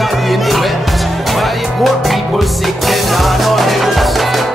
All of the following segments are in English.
and a rain event. Why more people sick than on our?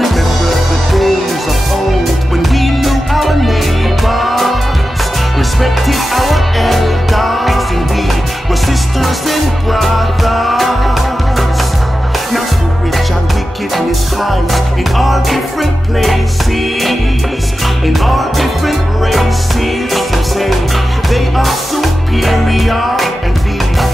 Remember the days of old when we knew our neighbors, respected our elders, and we were sisters.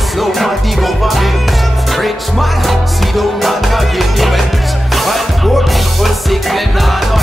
slow man, dig up a bench French man, see don't and not get the bench While poor people sick, them not